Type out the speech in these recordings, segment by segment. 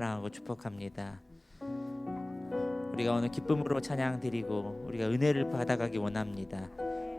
사랑하고 축복합니다. 우리가 오늘 기쁨으로 찬양 드리고 우리가 은혜를 받아가기 원합니다.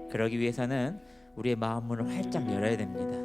그러기 위해서는 우리의 마음 문을 활짝 열어야 됩니다.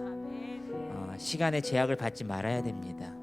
어, 시간의 제약을 받지 말아야 됩니다.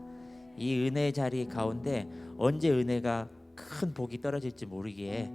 이 은혜의 자리 가운데 언제 은혜가 큰 복이 떨어질지 모르기에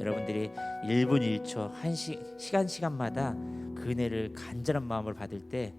여러분들이 1분 1초 한 시, 시간 시간마다 그 은혜를 간절한 마음을 받을 때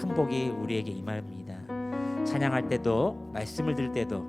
큰 복이 우리에게 임합니다. 찬양할 때도 말씀을 들을 때도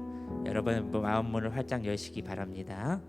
여러분 마음 문을 활짝 여시기 바랍니다.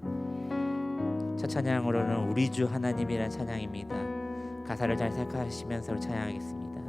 첫 찬양으로는 우리 주 하나님이란 찬양입니다. 가사를 잘 생각하시면서 찬양하겠습니다.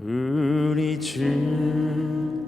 우리 주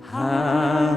하나님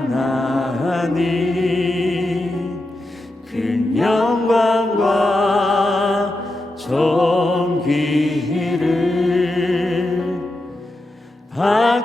그 영광과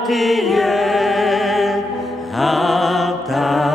받기에 합당하시.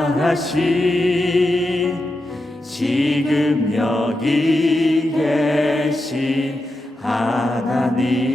지금 여기 계신 하나님.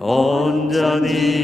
온전히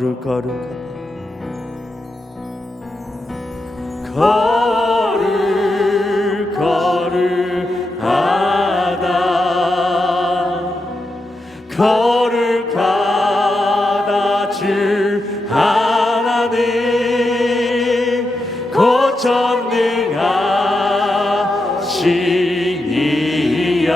거룩거룩하다.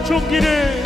나와 종기를.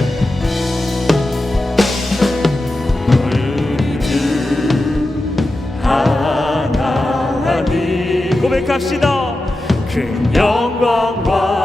하나님. 고백합시다. 큰 영광과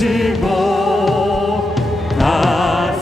주시고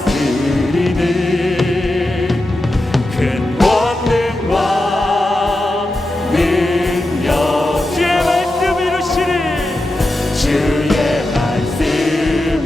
스리 는 큰 권능과 능력. 주의 말씀 이루시리. 주의 말씀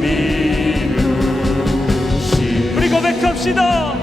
이루시 우리 고백합시다.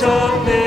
Chone.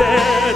dizer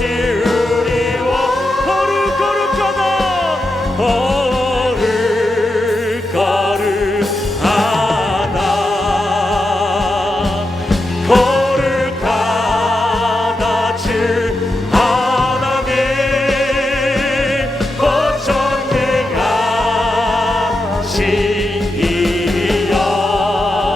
worship.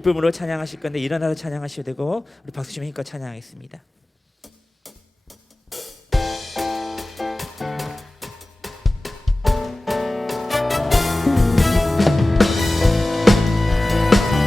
기쁨으로 찬양하실 건데 일어나서 찬양하셔야 되고 우리 박수 좀 힘껏 찬양하겠습니다.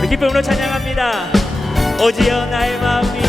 기쁨으로 찬양합니다. 어지여 나의 마음이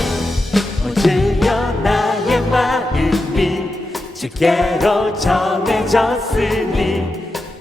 어지여 나의 마음이 주께로 정해졌으니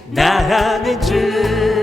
나라는 주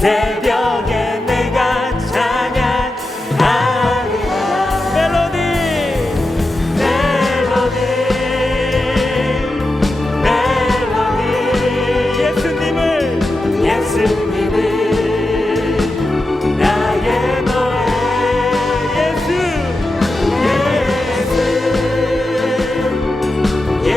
새벽.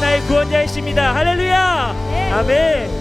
주 나의 구원자이십니다. 할렐루야. 네. 아멘.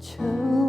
주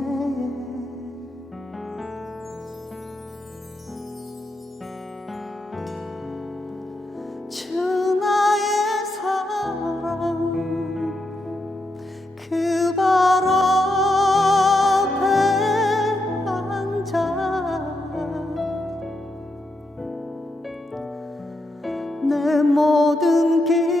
내 모든 길.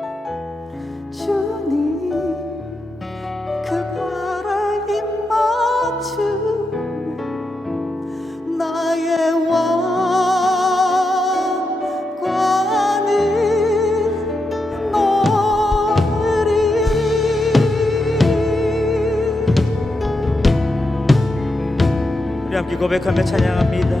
고백하며 찬양합니다.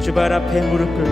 주발 앞에 무릎 꿇고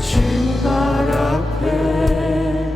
주발 앞에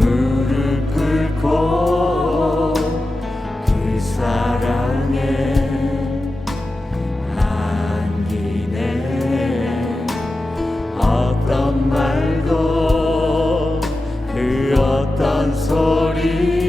무릎 꿇고 그 사랑에 안기네 어떤 말도 그 어떤 소리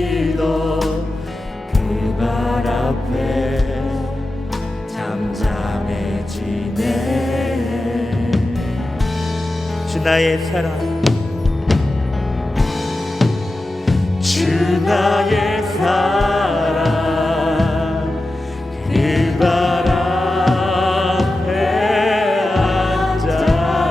나의 사랑. 주 나의 사랑.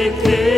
victory.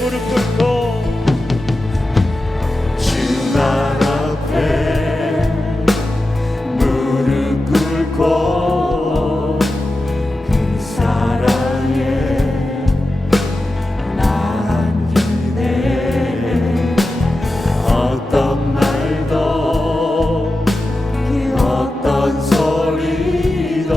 무릎 꿇고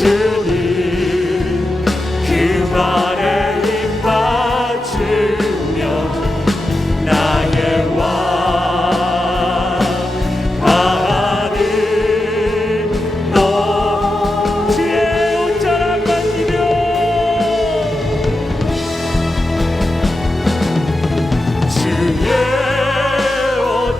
cheiro.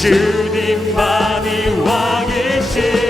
주님만이 와 계신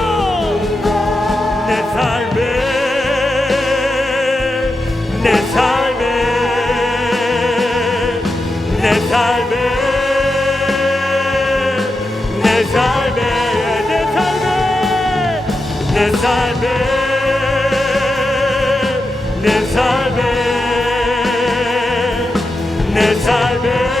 today.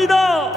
합니다.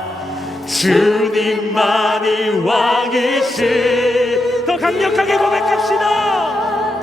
주님만이 왕이시 더 강력하게 고백합시다.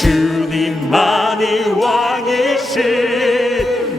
주님만이 왕이시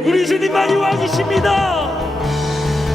우리 주님만이 왕이십니다.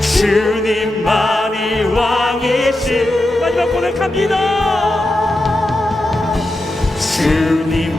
주님만이 왕이시 마지막 고백합니다. 주님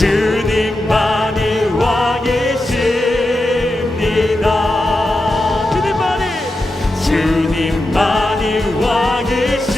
주님만이 왕이십니다. 주님만이. 주님만이 왕이시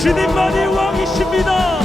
주님만이 왕이십니다.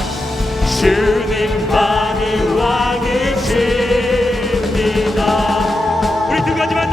주님만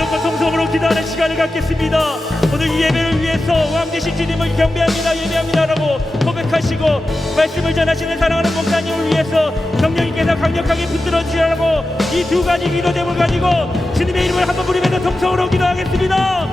놓고 성성으로 기도하는 시간을 갖겠습니다. 오늘 이 예배를 위해서 왕 되신 주님을 경배합니다. 예배합니다라고 고백하시고 말씀을 전하시는 사랑하는 목사님을 위해서 성령님께서 강력하게 붙들어 주시라고 이 두 가지 기도 제목을 가지고 주님의 이름을 한번 부르면서 성성으로 기도하겠습니다